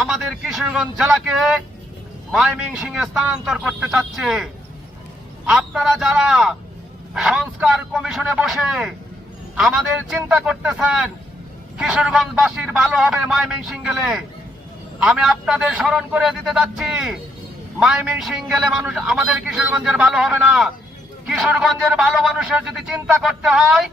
আমাদের কিশোরগঞ্জ জেলাকে ময়মনসিং এ স্থানান্তর করতে চাচ্ছে। আপনারা যারা সংস্কার কমিশনে বসে আমাদের চিন্তা করতেছেন, কিশোরগঞ্জবাসীর ভালো হবে ময়মনসিং গেলে। আমি আপনাদের স্মরণ করে দিতে যাচ্ছি ময়মনসিং গেলে মানুষ আমাদের কিশোরগঞ্জের ভালো হবে না। কিশোরগঞ্জের ভালো মানুষের যদি চিন্তা করতে হয়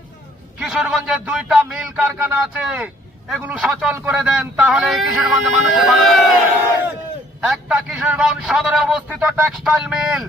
কিশোরগঞ্জের দুইটা মিল কারখানা আছে। এগুলো সচল করে দেন, তাহলে কিশোরগঞ্জ মানুষের একটা কিশোরগঞ্জ সদরে অবস্থিত টেক্সটাইল মিল।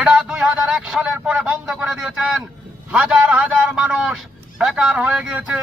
এটা দুই হাজার এক সালের পরে বন্ধ করে দিয়েছেন। হাজার হাজার মানুষ বেকার হয়ে গিয়েছে।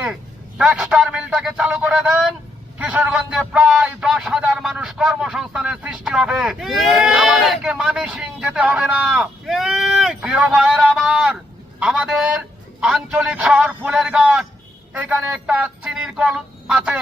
টেক্সটাইল মিলটাকে চালু করে দেন। কিশোরগঞ্জে প্রায় দশ হাজার মানুষ কর্মসংস্থানের সৃষ্টি হবে। আমাদেরকে মামি সিং যেতে হবে না। প্রিয় ভাইয়ের আমার, আমাদের আঞ্চলিক শহর ফুলের ঘাট এখানে একটা চিনির কল আছে।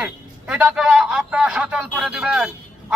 এটাকেও আপনারা সচল করে দিবেন।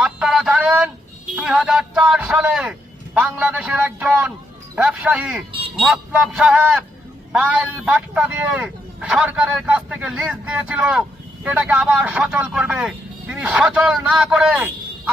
আপনারা জানেন দুই হাজার চার সালে বাংলাদেশের একজন ব্যবসায়ী মতলব সাহেব মাইল বাট্টা দিয়ে সরকারের কাছ থেকে লিজ দিয়েছিল। এটাকে আবার সচল করবে। তিনি সচল না করে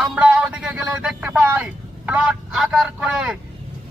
আমরা ওদিকে গেলে দেখতে পাই প্লট আকার করে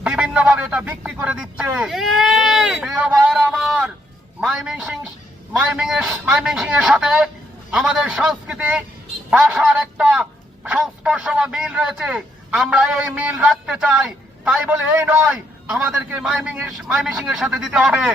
বিভিন্নভাবে এটা বিক্রি করে দিচ্ছে। প্রিয় সিং মাইমিং এর সাথে আমাদের সংস্কৃতি, ভাষার একটা সংস্পর্শ বা মিল রয়েছে। আমরা এই মিল রাখতে চাই। তাই বলে এই নয়, আমাদেরকে মাইমিং মাইমিং এর সাথে দিতে হবে।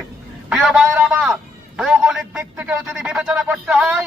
প্রিয় ভাইয়ের আমার, ভৌগোলিক দিক থেকেও যদি বিবেচনা করতে হয়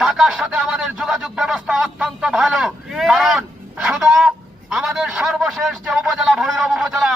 ঢাকার সাথে আমাদের যোগাযোগ ব্যবস্থা অত্যন্ত ভালো। কারণ শুধু আমাদের সর্বশেষ যে উপজেলা, ভৈরব উপজেলা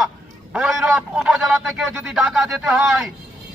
ভৈরব উপজেলা থেকে যদি ঢাকা যেতে হয়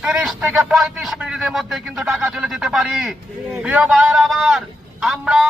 তিরিশ থেকে পঁয়ত্রিশ মিনিটের মধ্যে কিন্তু ঢাকা চলে যেতে পারি। প্রিয় ভাইয়ের আমার আমরা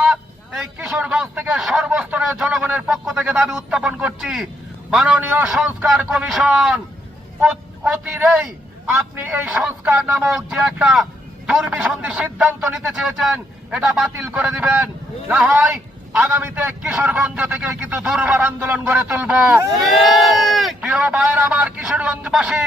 এই কিশোরগঞ্জ থেকে সর্বস্তরের জনগণের পক্ষ থেকে দাবি উত্থাপন করছি। মাননীয় সংস্কার কমিশন অত- অতিরেই আপনি এই সংস্কার নামক যে একটা দুর্বিসন্ধি সিদ্ধান্ত নিতে চেয়েছেন এটা বাতিল করে দিবেন। না হয় আগামীতে কিশোরগঞ্জ থেকে কিন্তু দুর্বার আন্দোলন গড়ে তুলব। প্রিয় ভাইয়ের আমার কিশোরগঞ্জবাসী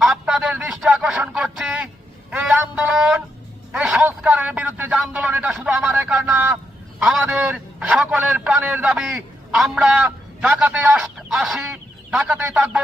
আপনাদের দৃষ্টি আকর্ষণ করছি। এই আন্দোলন, এই সংস্কারের বিরুদ্ধে যে আন্দোলন, এটা শুধু আমার একার না, আমাদের সকলের প্রাণের দাবি। আমরা ঢাকাতে আসি ঢাকাতেই থাকব।